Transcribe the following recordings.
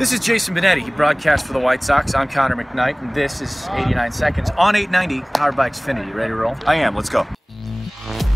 This is Jason Benetti. He broadcasts for the White Sox. I'm Connor McKnight, and this is 89 Seconds on 890 powered by Xfinity. Ready to roll? I am. Let's go.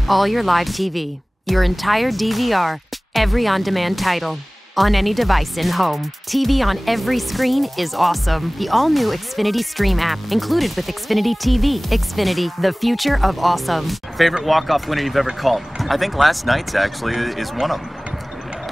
All your live TV, your entire DVR, every on demand title. On any device in home. TV on every screen is awesome. The all new Xfinity Stream app, included with Xfinity TV. Xfinity, the future of awesome. Favorite walk-off winner you've ever called? I think last night's actually is one of them.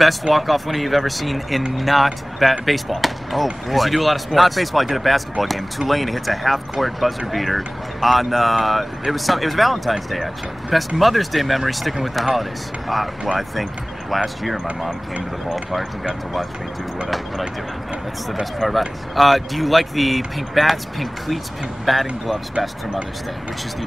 Best walk-off winner you've ever seen in not ba- baseball? Oh boy! you do a lot of sports. Not baseball. I did a basketball game. Tulane hits a half-court buzzer beater on. Uh, it was some. It was Valentine's Day actually. Best Mother's Day memory sticking with the holidays? Uh, well, I think last year my mom came to the ballpark and got to watch me do what I what I do. That's the best part about it. Uh, do you like the pink bats, pink cleats, pink batting gloves best for Mother's Day? Which is the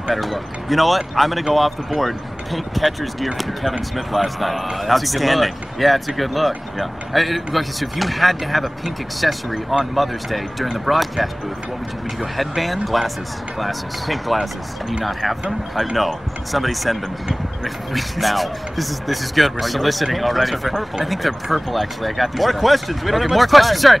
better look? You know what? I'm gonna go off the board. Pink catcher's gear from Kevan Smith last night. Uh, that's a good Outstanding. look. Yeah, it's a good look. Yeah. I- it- Okay, so if you had to have a pink accessory on Mother's Day during the broadcast booth, what would you would you go headband? Glasses. Glasses. Pink glasses. Do you not have them? I no. Somebody send them to me. Now. this is this is good. We're Are soliciting already for. purple, I think they're purple actually. I got these. More questions. We don't Okay, have more questions. time.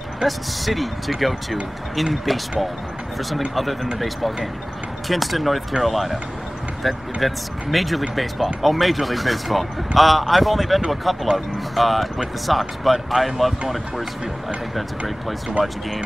Sorry. Best city to go to in baseball for something other than the baseball game. Kinston, North Carolina. That that's Major League Baseball. Oh, Major League Baseball. Uh, I've only been to a couple of them uh, with the Sox, but I love going to Coors Field. I think that's a great place to watch a game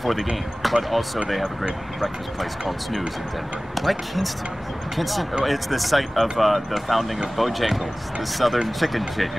for the game. But also, they have a great breakfast place called Snooze in Denver. Why Kinston? Kinston, oh, it's the site of uh, the founding of Bojangles, the southern chicken chain.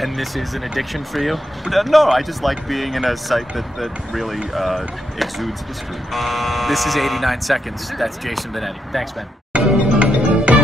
And this is an addiction for you? But, uh, no, I just like being in a site that, that really uh, exudes history. This is 89 seconds. That's Jason Benetti. Thanks, Ben.